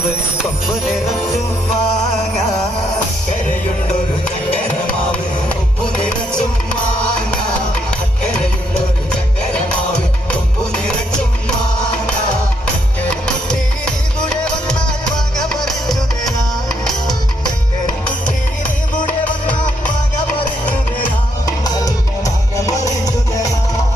cabeza afuera.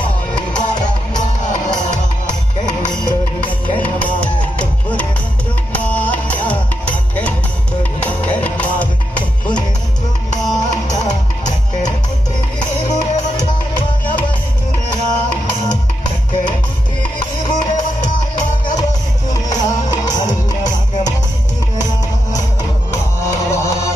Oh.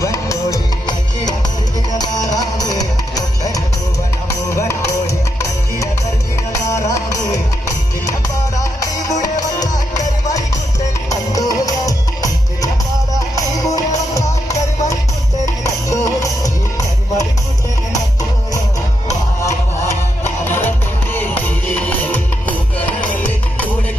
back,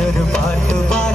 ഒരു പാട്ടുപാ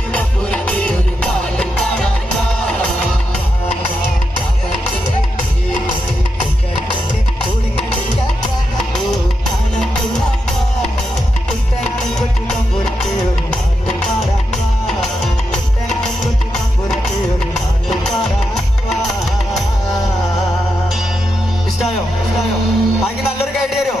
അതിന് നല്ലൊരു കൈഡി തരുമോ?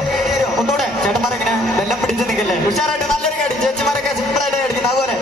ഒന്നുകൂടെ ചേട്ടന്മാരെ ഇങ്ങനെ എല്ലാം പിടിച്ച് നിൽക്കല്ലേ? ഉഷാറായിട്ട് നല്ലൊരു കൈഡി ചേച്ചിമാരൊക്കെ സിമ്പിളായിട്ട് കടിക്കുന്ന അതുപോലെ.